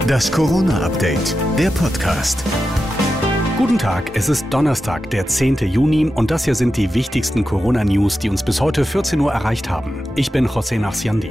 Das Corona-Update, der Podcast. Guten Tag, es ist Donnerstag, der 10. Juni und das hier sind die wichtigsten Corona-News, die uns bis heute 14 Uhr erreicht haben. Ich bin José Nachsiandi.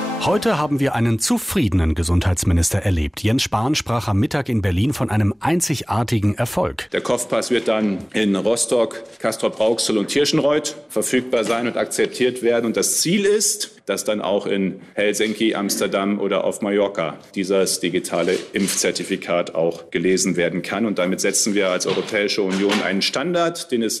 Heute haben wir einen zufriedenen Gesundheitsminister erlebt. Jens Spahn sprach am Mittag in Berlin von einem einzigartigen Erfolg. Der Kopfpass wird dann in Rostock, Castrop-Rauxel und Tirschenreuth verfügbar sein und akzeptiert werden. Und das Ziel ist, dass dann auch in Helsinki, Amsterdam oder auf Mallorca dieses digitale Impfzertifikat auch gelesen werden kann. Und damit setzen wir als Europäische Union einen Standard, den es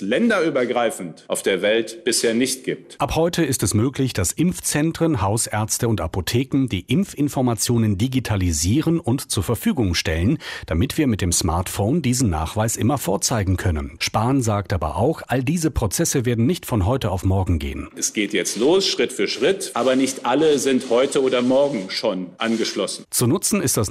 länderübergreifend auf der Welt bisher nicht gibt. Ab heute ist es möglich, dass Impfzentren, Hausärzte und Apotheken die Impfinformationen digitalisieren und zur Verfügung stellen, damit wir mit dem Smartphone diesen Nachweis immer vorzeigen können. Spahn sagt aber auch, all diese Prozesse werden nicht von heute auf morgen gehen. Es geht jetzt los, Schritt für Schritt aber nicht alle sind heute oder morgen schon angeschlossen. Zu nutzen ist das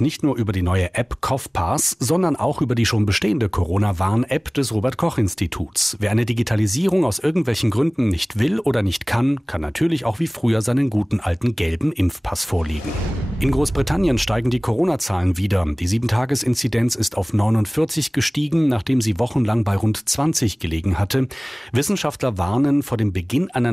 nicht nur über die neue App CoughPass, sondern auch über die schon bestehende Corona-Warn-App des Robert-Koch-Instituts. Wer eine Digitalisierung aus irgendwelchen Gründen nicht will oder nicht kann, kann natürlich auch wie früher seinen guten alten gelben Impfpass vorlegen. In Großbritannien steigen die Corona-Zahlen wieder. Die 7-Tages-Inzidenz ist auf 49 gestiegen, nachdem sie wochenlang bei rund 20 gelegen hatte. Wissenschaftler warnen vor dem Beginn einer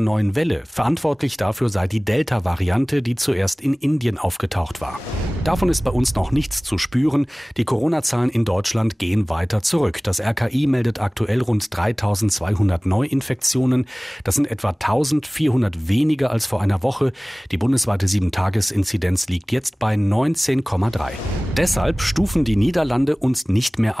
neuen Welle. Verantwortlich dafür sei die Delta-Variante, die zuerst in Indien aufgetaucht war. Davon ist bei uns noch nichts zu spüren. Die Corona-Zahlen in Deutschland gehen weiter zurück. Das RKI meldet aktuell rund 3200 Neuinfektionen. Das sind etwa 1400 weniger als vor einer Woche. Die bundesweite 7-Tages-Inzidenz liegt jetzt bei 19,3. Deshalb stufen die Niederlande uns nicht mehr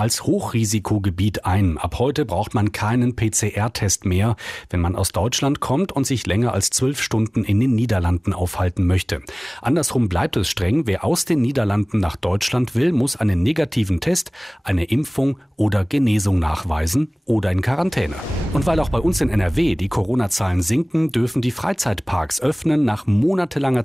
als Hochrisikogebiet ein. Ab heute braucht man keinen PCR-Test mehr, wenn man aus Deutschland kommt und sich länger als zwölf Stunden in den Niederlanden aufhalten möchte. Andersrum bleibt es streng. Wer aus den Niederlanden nach Deutschland will, muss einen negativen Test, eine Impfung oder Genesung nachweisen oder in Quarantäne. Und weil auch bei uns in NRW die Corona-Zahlen sinken, dürfen die Freizeitparks öffnen. Nach monatelanger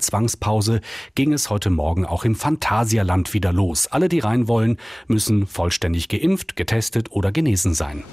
Zwangspause ging es heute Morgen auch im Phantasialand wieder los. Alle, die rein wollen, müssen vollständig geimpft, getestet oder genesen sein.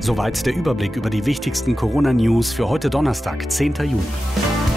Soweit der Überblick über die wichtigsten Corona-News für heute Donnerstag, 10. Juni.